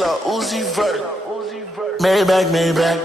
Lil Uzi Vert. Maybach, Maybach.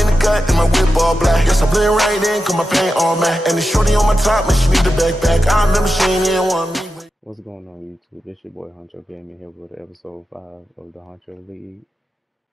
In the and my whip all black. I blend right in, cause my paint matte. And the shorty on my top, man, she need the backpack. I remember she ain't even want me. What's going on YouTube? This your boy Huncho Gaming here with episode 5 of the Huncho League.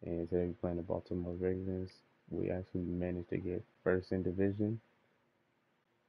And today we're playing the Baltimore Ravens. We actually managed to get first in division.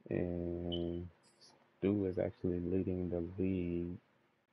And Stu is actually leading the league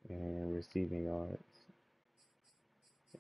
in receiving yards.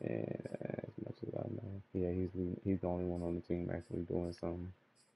And as much as I know, yeah, he's he's the only one on the team actually doing something,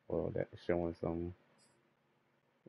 or that showing something.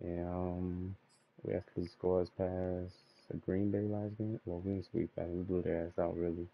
And um, we actually scored past a Green Bay last game. Well, we didn't sweep that; we blew their ass out really.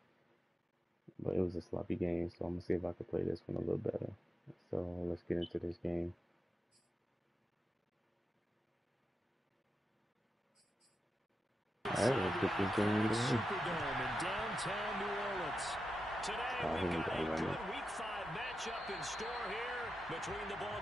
But it was a sloppy game, so I'm gonna see if I can play this one a little better. So let's get into this game. Alright, let's get this game. Superdome in downtown New Orleans. Today Oh, we've here we got go, a Week Five matchup in store here between the ball.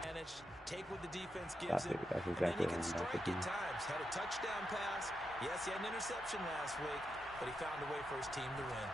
take what the defense That's gives it. him, That's and then he can I'm about to strike at times. Had a touchdown pass. Yes, he had an interception last week, but he found a way for his team to win.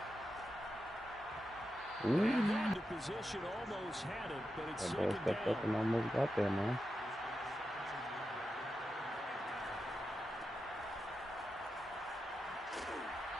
Ooh, And the position almost had it, but it's that stepped up and almost got there, man.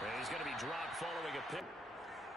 And he's going to be dropped following a pick.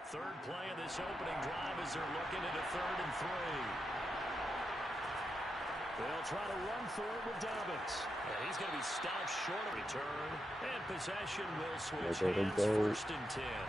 Third play of this opening drive as they're looking at a third and three. They'll try to run for it with Dobbins. And he's going to be stopped short of return. And possession will switch There they hands go. first and ten.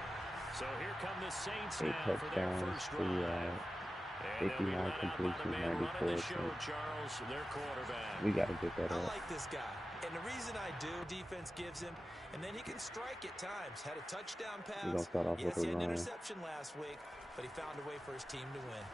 So here come the Saints Eight now for their touchdowns, first three drive. uh, And they'll 59 led out by the completions, 94 the show. Charles, their quarterback. We gotta get that I up. like this guy, and the reason I do, defense gives him, and then he can strike at times. Had a touchdown pass. gonna start off yes, with he a had an interception last week, but he found a way for his team to win.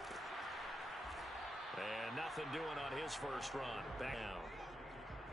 And nothing doing on his first run. Back now.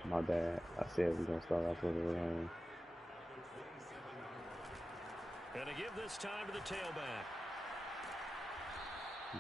My bad. I said we're gonna start off with a run. And to give this time to the tailback.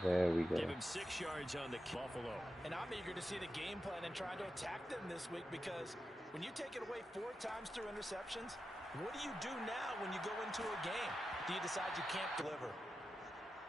There we go. Give him six yards on the Buffalo. And I'm eager to see the game plan and trying to attack them this week because when you take it away four times through interceptions, what do you do now when you go into a game? Do you decide you can't deliver?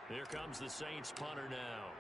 Here comes the Saints punter now.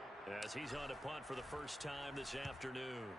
As he's on to punt for the first time this afternoon.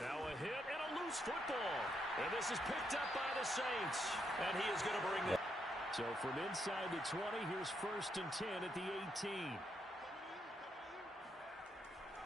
Now a hit and a loose football. And this is picked up by the Saints. And he is going to bring it. So from inside the 20, here's first and 10 at the 18.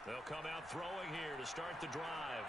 They'll come out throwing here to start the drive.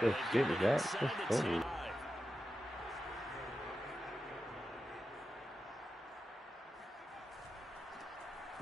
And Good they get it that? inside Let's go.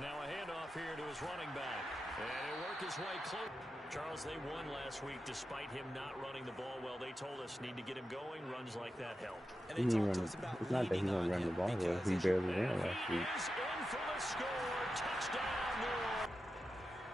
Now a handoff here to his running back. And he'll work his way close. Charles, they won last week despite him not running the ball well. They told us need to get him going. Runs like that help. And He they didn't talked to run. us about It's not that he leaning don't run the ball well. He barely ran last he week. is in for the score. Touchdown, New Orleans.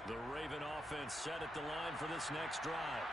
The Raven offense set at the line for this next drive.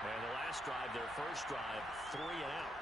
And the last drive, their first drive, three and out.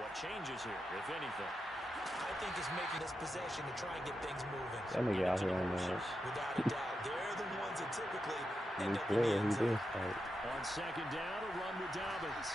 What changes here, if anything? I think it's making this possession to try and get things moving. That nigga out here on the Without a doubt, they're the ones that typically end up in the end zone. did start. On second down, a run with Dobbins.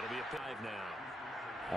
It'll be a five now.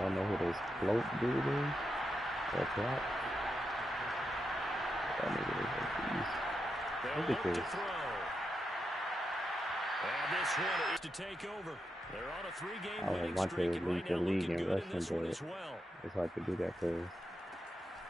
I don't know who this float dude is. Or flop. That nigga is a beast. They'll Look at look to this. throw. And this one is to take over. They're on a three-game I streak to and lead right the league in good in rushing, this one but well. it's hard to do that because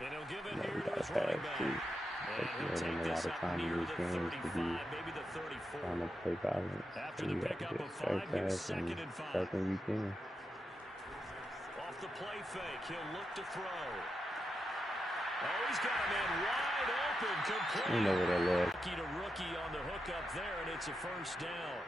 And it you know, we gotta his pass too. But he'll there a lot of time in these the games to be 35, maybe the 34. trying to play violence. After the you got to get of start fast and second and five. start when you can. Off the play fake, he'll look to throw. Oh, he's got a man wide open, complete. Oh, you know what I love. Rookie to rookie on the hookup there, and it's a first down.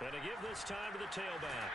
And to give this time to the tailback.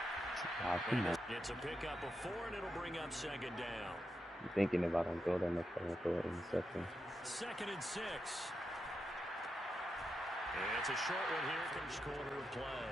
It's a pickup of four, and it'll bring up second down. I'm thinking if I don't throw that much, I'm gonna throw it interception. Second and six. It's a short one here. Comes quarter of play.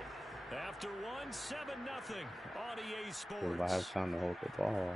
After one, seven nothing on EA So if I have Sports. time to hold the ball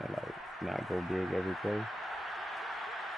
and like not go big every play,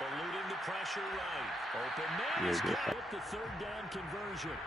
Eluding the pressure right. Open man Yeah, is good. got it. The third down conversion.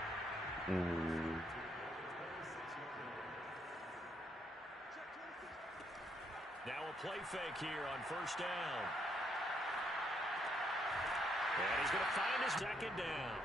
Mm. Now a play fake here on first down. And he's going to find his second down.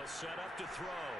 They'll set up to throw.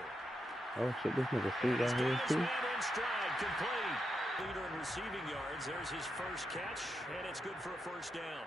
Oh shit, this nigga He's out here too. stride, complete. Leader in receiving yards. There's his first catch, and it's good for a first down.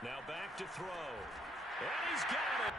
Now back to throw. And he's got it.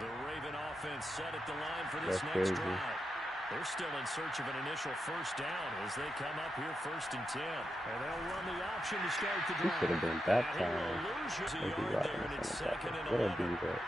The Raven offense set at the line for this That's next crazy. drive. They're still in search of an initial first down as they come up here first and 10. And they'll run the option to start the He drive. should have been And he baptized. will lose you a They be yard rocking there, and this it's the second and What I 11. do that?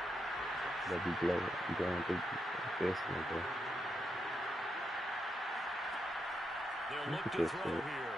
That be blow going through this nigga. They'll Look at to this throw here.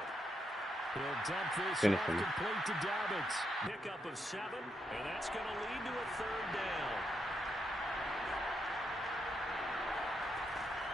He'll dump this Finish him. complete to Dobbins. Pickup of seven, and that's going to lead to a third down.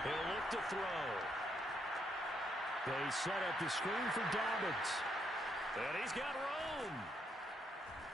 He'll look to throw. They set up the screen for Dobbins. And he's got Rome.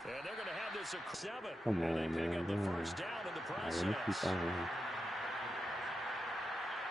And they're going to have this seven. Come and on, they pick man, up the first down in the Alright, let keep process. on.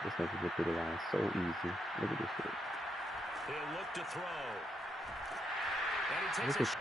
This nigga get through the line so easy. Look at this shit. He'll look to throw. And he takes Look a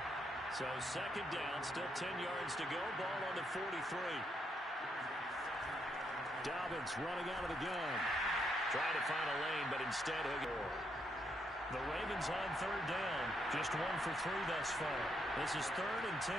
So second down, still 10 yards to go. Ball on the 43. Dobbins running out of the gun. Trying to find a lane, but instead he'll go. The Ravens on third down. Just one for three thus far. This is third and 10.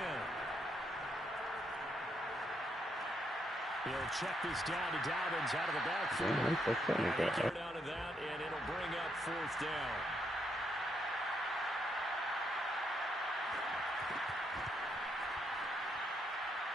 He'll check this down to Dobbins out of the backfield. Damn, they fucked that And nigga he up. cleared out of that, and it'll bring up fourth down.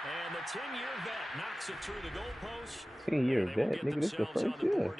And the 10-year vet knocks it through the goalpost. 10 year vet, nigga, this the first year.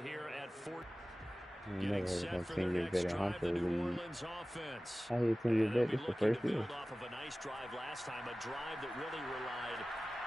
Mm, I never heard of for no their 10 year next vet in Huncho the New League. Orleans offense. How you 10 year And vet? This the first year. off of a nice drive last time, a drive that really relied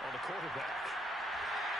on the quarterback.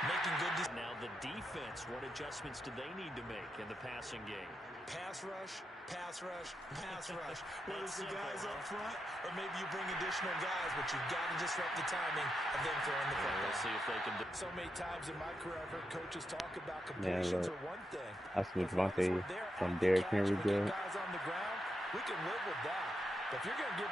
Making good decisions. Now the defense, what adjustments do they need to make in the passing game? Pass rush, pass rush, pass rush. Whether it's the guys up front or maybe you bring additional guys, but you've got to disrupt the timing of them throwing the And football. we'll see if they can do So many times in my career, I've heard coaches talk about Man, completions look. are one thing. I see As Devontae there from Derrick Henry and we get guys on the ground, we can live with that. But if you're going to give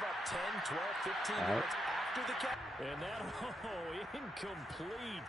up 10, 12, 15 All right. yards after the catch, And that, oh, incomplete.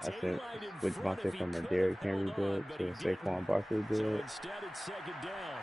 I said Daylight in switch front Devontae from a could Derrick Henry held good on, but to a didn't. Saquon Barkley So good. instead, it's second down.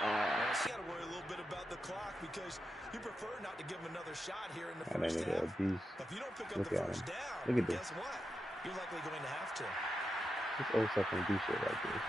Ah. you got to worry a little bit about the clock because you prefer not to give them another shot here in the That first nigga a half. beast. But if you don't pick up Look the at first him. down, Look at this. guess what? You're likely going to have to. This old stuff don't do shit like this.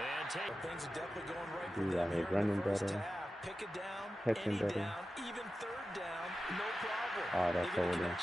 And take. But things are definitely going right for Dude them out here here in the running better, half. Pick it down, catching any better. down, even third down, no problem. Oh, that's they get a holding.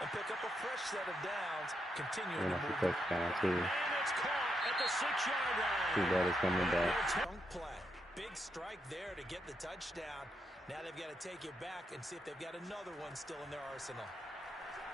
Connection there and pick up a fresh set of downs, continuing And to that's a move the touchdown too. And it's caught at the six-yard line. Too bad it's coming back. Dunk play. Big strike there to get the touchdown. Now they've got to take it back and see if they've got another one still in their arsenal.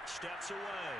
Steps away.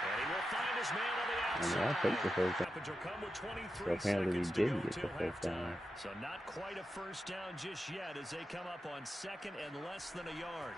And he will find his man on the I outside. mean, I'll take the first down. Happens will come with 23 So apparently we seconds to didn't get the first down. So not quite a first down just yet as they come up on second and less than a yard.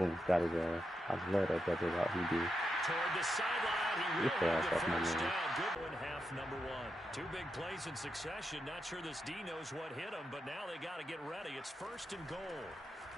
Boom, got his ass. I love that double route he did. Toward the sideline, he will have the first down. Good one, half number one. Two big plays in succession. Not sure this D knows what hit him, but now they got to get ready. It's first and goal.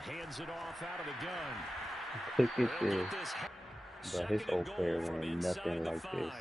Hands it off out of the gun. Look at this. get this. ha- Bro, his old player ran nothing like this.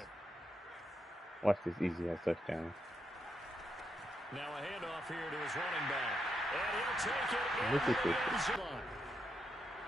Watch this easy ass touchdown. Now a handoff here to his running back. And he'll take it Look at this.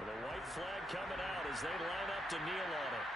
With a white flag coming out as they line up to kneel on it.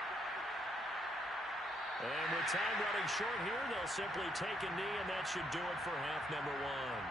And with time running short here, they'll simply take a knee, and that should do it for half number one.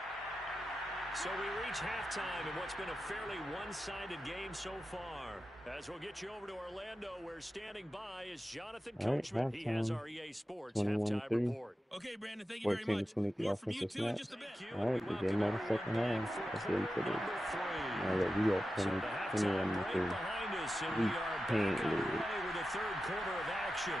So we reach halftime in what's been a fairly one-sided game so far. As we'll get you over to Orlando, where standing by is Jonathan All right, Coachman. He has halftime. our EA Sports 21 halftime three. report. Okay, Brandon, thank you very much. to 23 More from you two in just a bit. All right, the game out of second half. That's what he said. Now that we are So 20, the 21 halftime to break 3. behind us, and We we are can't lose. with the third quarter of action.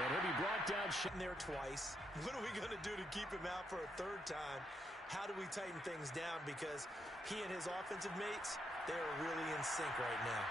And he'll be brought down. sh- there twice. What are we going to do to keep him out for a third time? How do we tighten things down? Because he and his offensive mates, they are really in sync right now.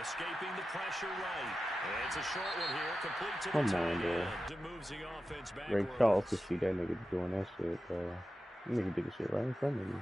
Escaping the pressure right. And it's a short one here, complete to Come the on, tight bro. end. To moves the offense Ray. Charles could see that nigga doing that shit, bro. That nigga did the shit right in front of me.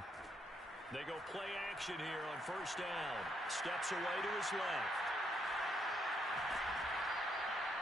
They go play action here on first down. Steps away to his left.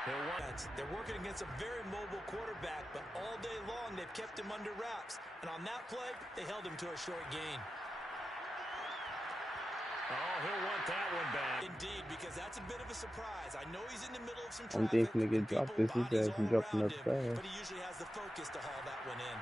He'll want That's- They're working against a very mobile quarterback, but all day long they've kept him under wraps. And on that play, they held him to a short gain. Oh, he'll want that one back. Indeed, because that's a bit of a surprise. I know he's in the middle of some I'm traffic. thinking to get dropped this week bodies as he all dropping up him, fast. But he usually has the focus to haul that one in.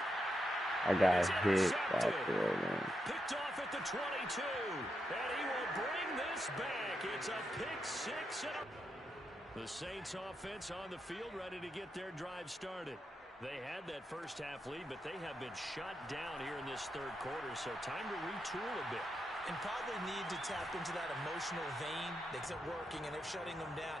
I got hit by there, man. Picked off at the 22. And he will bring this back. It's a pick six. And a... The Saints offense on the field ready to get their drive started. They had that first half lead, but they have been shut down here in this third quarter, so time to retool a bit. And probably need to tap into that emotional vein that isn't working and they're shutting them down.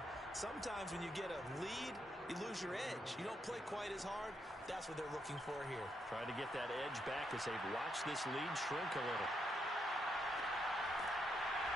Sometimes when you get a lead, you lose your edge. You don't play quite as hard. That's what they're looking for here. Trying to get that edge back as they've watched this lead shrink a little.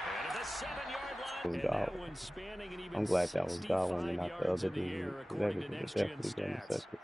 And at the seven-yard line, and that one spanning an even I'm glad that was 65 Godwin and not the other dude. That to was definitely getting Stats. intercepted.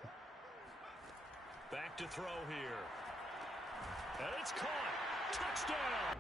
Back to throw here. And it's caught. Touchdown.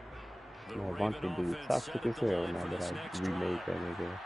The Man, Raven Vontae dude offense toxic set as hell now that I next remade that nigga.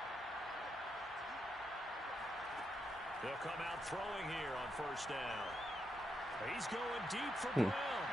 They'll come out throwing here on first down. He's going deep for Hmm. Brown.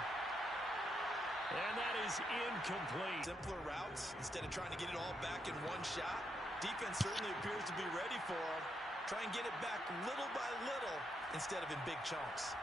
And that is incomplete. Simpler routes instead of trying to get it all back in one shot. Defense certainly appears to be ready for him. Try and get it back little by little instead of in big chunks.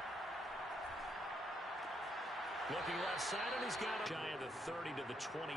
Looking left side, and he's got a shy of the 30 to the 29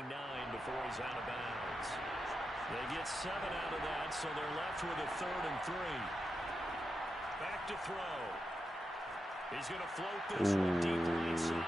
before he's out of bounds. They get seven out of that, so they're left with a third and three. To throw. He's going to float this one deep right Ooh. side.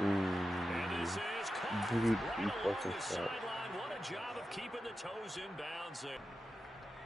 Ooh. And this is caught Dude, right along the sideline. What a job of keeping the toes in bounds there.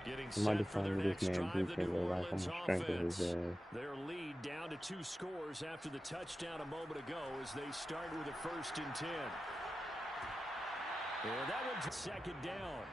Getting set for their this next man drive, the New like I'm Orleans offense. ass. Their lead down to two scores after the touchdown a moment ago as they start with a first and ten. And that one's second down.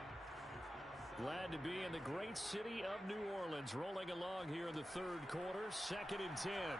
Glad to be in the great city of New Orleans, rolling along here in the third quarter, second and ten.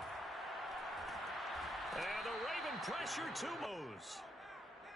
And the Raven pressure two moves.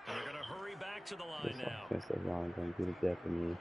They're going to hurry back to the line This now. offensive line gonna be the death of me.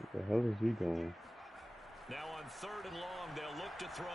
What the hell is he doing? Now on third and long, they'll look to throw.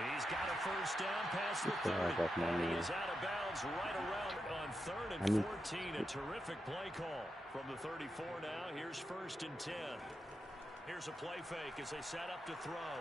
He's got a first down past the Get the 30. heck off my And he is out of bounds right around on third I and 14. A terrific play call from the 34 now. Here's first and 10. Here's a play fake as they set up to throw.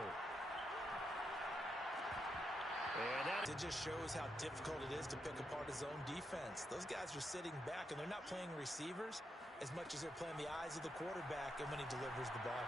And that It just shows how difficult it is to pick apart his own defense. Those guys are sitting back, and they're not playing receivers as much as they're playing the eyes of the quarterback and when he delivers the ball.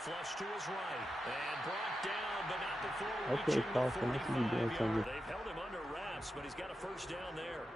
Flush to his right. And brought down, but not before Okay, reaching the Carson, I see you doing 45 yard. They've held him under wraps, but he's got a first down there.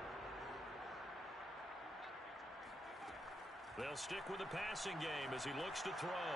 They'll stick with the passing game as he looks to throw.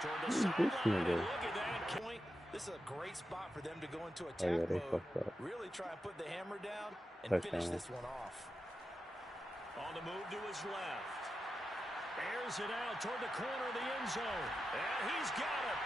Toward the hmm, Who's sideline, look at that. Point. This is a great spot for them to go into Oh attack yeah, they mode. up. Really try and put the hammer down and Touchdown. finish this one off. On the move to his left. Airs it out toward the corner of the end zone. And he's got it.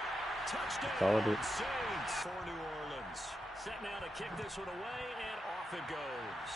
Touchdown. Called it. Saints for New Orleans. Set now to kick this one away, and off it goes.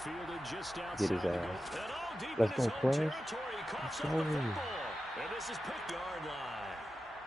Fielded just outside his the ass. goal. And deep Let's in his go, own territory. He coughs Let's up the go. football. And this is pick yard line.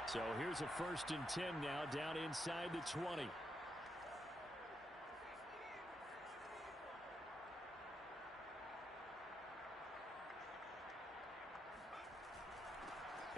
So here's a first and 10 now down inside the 20.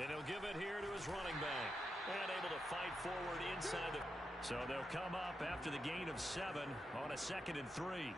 And he'll give it here to his running back. And able to fight forward inside the... So they'll come up after the gain of seven on a second and three.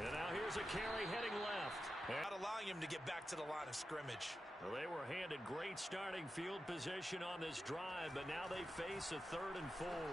And now here's a carry heading left. Not allowing him to get back to the line of scrimmage. Well, they were handed great starting field position on this drive, but now they face a third and four.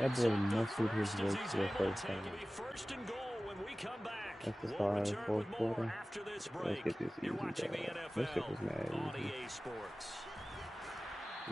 That boy muscled his way to the first time. First and goal when we come back. That's the We'll start of return fourth with more quarter. after this Let's get this You're easy, watching the dog. NFL This shit was mad on easy. EA Sports.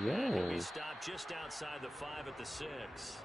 Yo. He stopped just outside the five at the six.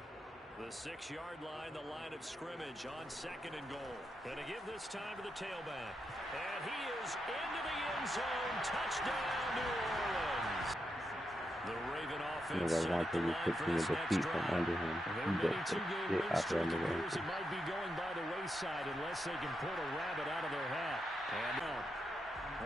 The six-yard line, the line of scrimmage on second and goal. Going to give this time to the tailback. And he is into the end zone. Touchdown, New Orleans. The Raven offense Nigga set want the to line pick for him this with the feet from under him. He mini just two-game get win out there streak under appears might be going by the wayside unless they can pull a rabbit out of their hat. And now,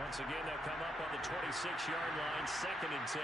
once again, they'll come up on the 26-yard line, second and 10.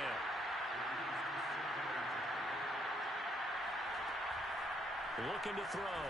Looking to throw.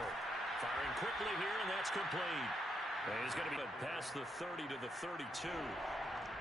Firing quickly here, and that's complete. And he's going to be past the 30 to the 32.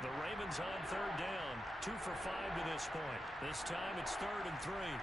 The Ravens on third down. Two for five to this point. This time it's third and three.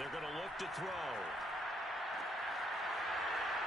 They're going to look to throw.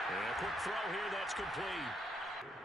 And a quick throw here, that's complete.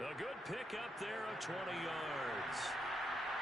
A good pick up there of 20 yards.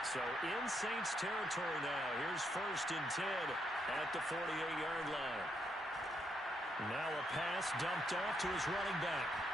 So in Saints territory now. Here's first and 10 at the 48-yard line. Now a pass dumped off to his running back.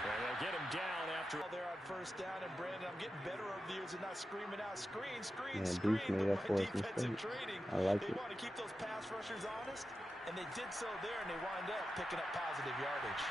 And they'll get him down after. There on first down, and Brandon, I'm getting better over the years and not screaming out, screen, screen, Man, screen. Made with up for defensive training. I like they it. want to keep those pass rushers honest, and they did so there, and they wind up picking up positive yardage.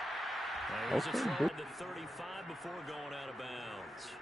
Now here's a Okay, throw good. at the 35 before going out of bounds.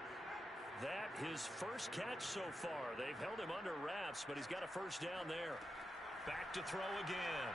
That his first catch so far. They've held him under wraps, but he's got a first down there. Back to throw again.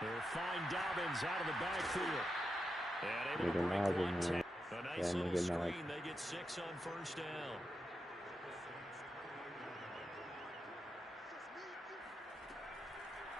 They'll find Dobbins out of the backfield. And able to Nigga break Nigel, one man. ta- A nice Yeah, little nigga Nigel. screen. They get six on first down.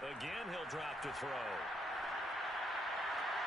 Again, he'll drop to throw.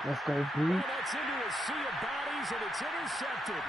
Let's go, And Bree. that's into a sea of bodies, and it's intercepted.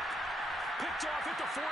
Picked off at the 14.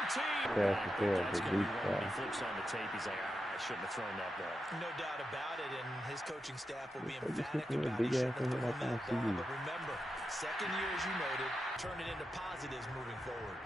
Yeah, I think yeah, that's the gonna be deep one he flips on the tape. He's like, ah, I shouldn't have thrown that ball. No doubt about it, and his coaching staff will be Looks like emphatic he's about big he ass shouldn't have thrown that ball. But remember, second year, as you noted, turn it into positives moving forward.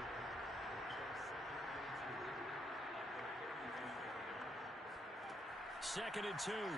Second and two.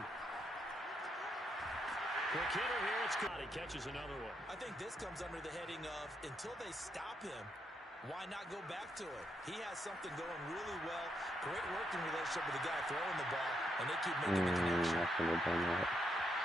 Quick hitter here. It's good. He catches another one. I think this comes under the heading of until they stop him, why not go back to it? He has something going really well. Great working relationship with the guy throwing the ball, and they keep making the Mm, connection. I should have done that.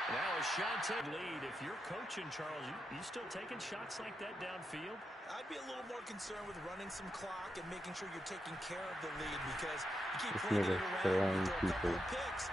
Now a Shante lead. If you're coaching, Charles, you, you still taking shots like that downfield? I'd be a little more concerned with running some clock and making sure you're taking care of the lead because you keep This flinging it around, throwing you throw a couple people. of picks.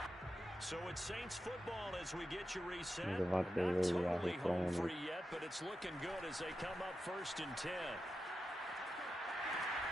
So it's Saints football as we get you reset. Nigga Not really totally home free yet, but it's looking good as they come up first and 10.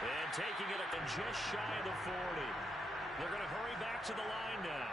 And taking it and just shy of the 40. They're going to hurry back to the line now.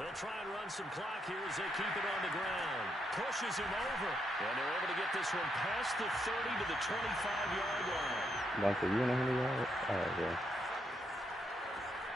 They'll try and run some clock here as they keep it on the ground. Pushes him over. And they're able to get this one past the 30 to the 25-yard line. Vontae, you know how many yards? Alright, yeah.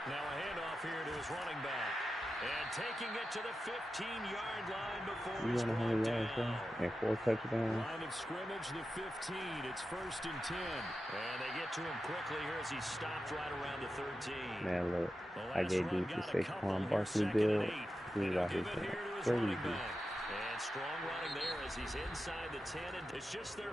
Now a handoff here to his running back. And taking it to the 15-yard line before You he's know brought down. And four touchdowns. Line of scrimmage, the 15. It's first and 10. And they get to him quickly here as he stopped right around the 13. Man, look. I gave run Deuce got the a couple Saquon Barkley bill. He was out here give it here to his running crazy. And strong running there as he's inside the 10. And it's just their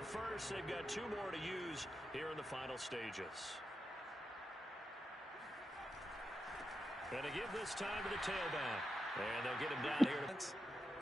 first. They've got two more to use here in the final stages. And to give this time to the tailback. And they'll get him down here.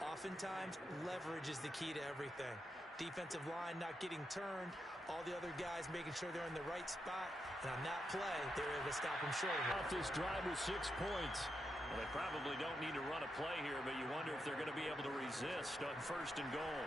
Oftentimes, leverage is the key to everything. Defensive line not getting turned, all the other guys making sure they're in the right spot. And on that play, they're able to stop him short of. Off this drive with six points. Well, they probably don't need to run a play here, but you wonder if they're going to be able to resist on first and goal.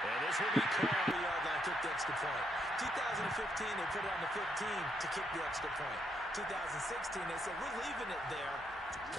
And this will be called. The yard line took the extra point. 2015, they put it on the 15 to kick the extra point. 2016, they said, we're leaving it there.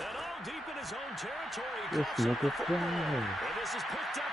And all deep in his own territory. This nigga play. And this is picked up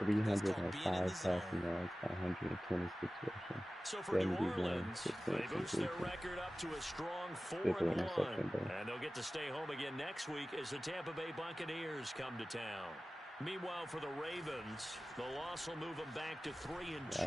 305 passing yards, 126 rushing. So for New Orleans, they boost their record up to a strong 4 and 1. And they'll get to stay home again next week as the Tampa Bay Buccaneers come to town. Meanwhile, for the Ravens, the loss will move them back to 3 and 2.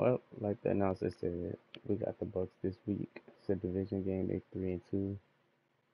Well, like the announcer said, we got the Bucks this week. It's a division game. They three and two.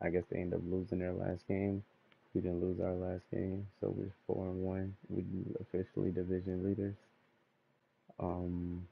I guess they end up losing their last game. We didn't lose our last game, so we're four and one. We officially division leaders. Um,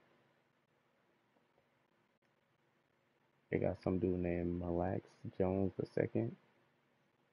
they got some dude named Malax Jones the second.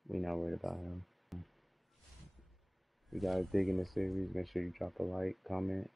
We not worried about him. You guys digging the series? Make sure you drop a like, comment,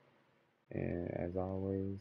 and as always,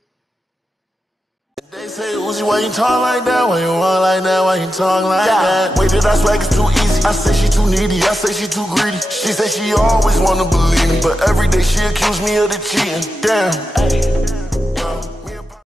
They say, Uzi, why you talk like that? Why you run like that? Why you talk like that? Wait, did I swag is too easy? I say she too needy. I say she too greedy. She say she always wanna believe me, but every day she accuse me of the cheating. Damn.